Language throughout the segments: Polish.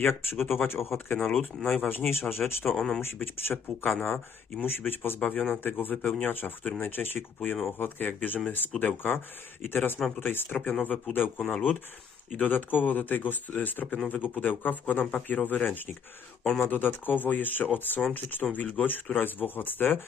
Jak przygotować ochotkę na lód? Najważniejsza rzecz to ona musi być przepłukana i musi być pozbawiona tego wypełniacza, w którym najczęściej kupujemy ochotkę, jak bierzemy z pudełka. I teraz mam tutaj stropianowe pudełko na lód. I dodatkowo do tego st- stropianowego pudełka wkładam papierowy ręcznik. On ma dodatkowo jeszcze odsączyć tą wilgoć, która jest w ochotce,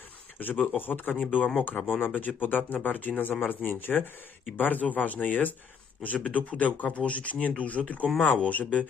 żeby ochotka nie była mokra, bo ona będzie podatna bardziej na zamarznięcie. I bardzo ważne jest, żeby do pudełka włożyć nie dużo, tylko mało, żeby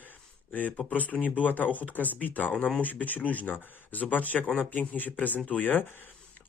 po prostu nie była ta ochotka zbita. Ona musi być luźna. Zobaczcie, jak ona pięknie się prezentuje.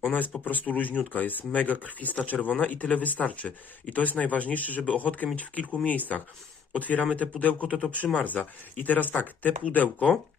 Ona jest po prostu luźniutka, jest mega krwista, czerwona i tyle wystarczy. I to jest najważniejsze, żeby ochotkę mieć w kilku miejscach. Otwieramy te pudełko, to to przymarza. I teraz tak, te pudełko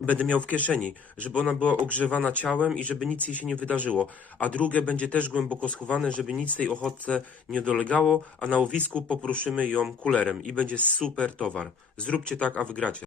będę miał w kieszeni, żeby ona była ogrzewana ciałem i żeby nic jej się nie wydarzyło. A drugie będzie też głęboko schowane, żeby nic tej ochotce nie dolegało, a na łowisku popruszymy ją kulerem i będzie super towar. Zróbcie tak, a wygracie.